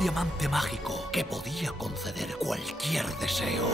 diamante mágico que podía conceder cualquier deseo.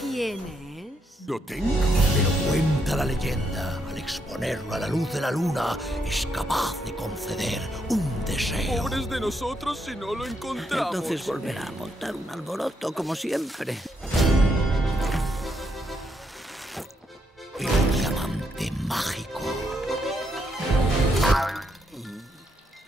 ¿Quién es? Lo tengo. Pero cuenta la leyenda, al exponerlo a la luz de la luna, es capaz de conceder un deseo. Pobres de nosotros si no lo encontramos. Entonces volverá a montar un alboroto como siempre.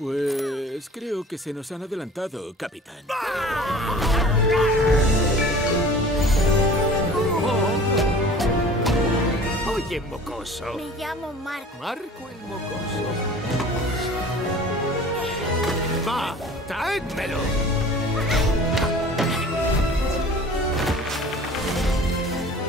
Pues creo que se nos han adelantado, capitán. Oye, mocoso. Me llamo Marco. Marco el mocoso. ¡Va! ¡Traédmelo!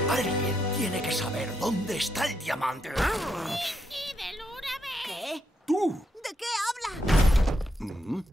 Alguien tiene que saber dónde está el diamante. ¿Qué? ¡Tú! ¿De qué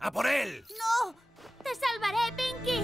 ¡A por él! ¡No! ¡Te salvaré, Pinky!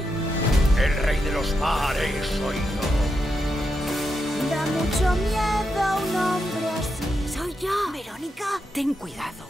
El rey de los mares soy yo. Da mucho miedo un hombre así. Soy yo. Verónica, Ten cuidado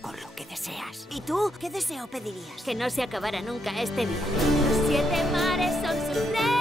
con lo que deseas. ¿y tú qué deseo pedirías? Que no se acabara nunca este viaje. Los siete mares son su reino.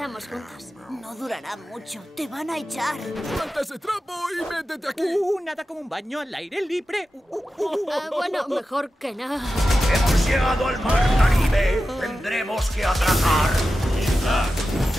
Estamos juntos. No durará mucho. Te van a echar. ¡Suelta ese trapo y métete aquí! Uh, nada como un baño al aire libre. Uh, uh, uh. Ah, bueno, mejor que no. Hemos llegado al mar Caribe. Tendremos que atracar.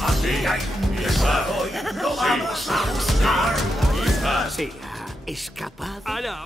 Aquí hay un y lo vamos a buscar. Se ha escapado. Preparad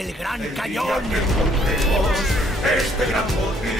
el gran cañón. Este gran botín.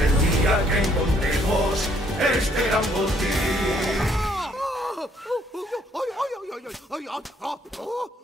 El día que encontremos este gran botín.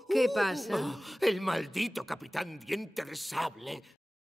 ¿Qué pasa? El maldito capitán diente de sable